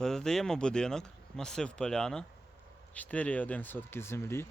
Передаємо будинок, масив Поляна, 4,1 сотки землі,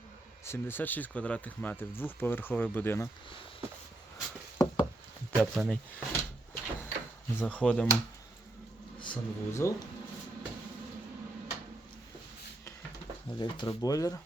76 квадратних метрів, двохповерховий будинок. Утеплений. Заходимо в санвузол. Електробойлер.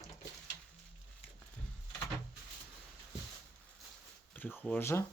Прихожа.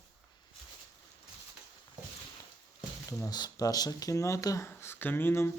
Тут у нас перша кімната з каміном.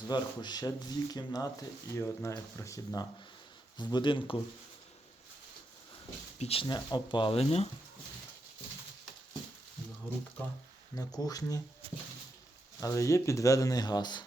Зверху ще дві кімнати і одна як прохідна. В будинку пічне опалення. Грубка на кухні. Але є підведений газ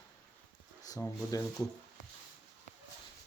в самому будинку.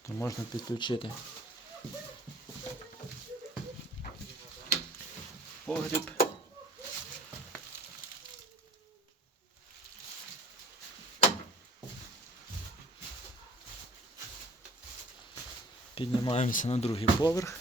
То можна підключити. Погріб. Піднімаємося на другий поверх.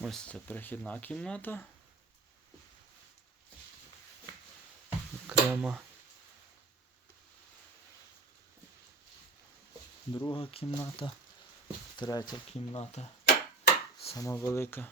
Ось це перехідна кімната. Окремо. Друга кімната. Третя кімната. Сама велика.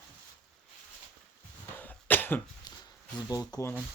З балконом.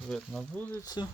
Вид на вулицю.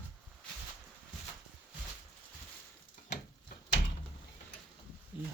І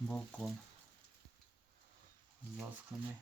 балкон. Засканий.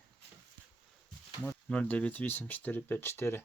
098 454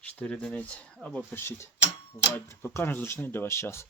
4 одиниці. Або пишіть в Viber. Покажу зручний для вас час.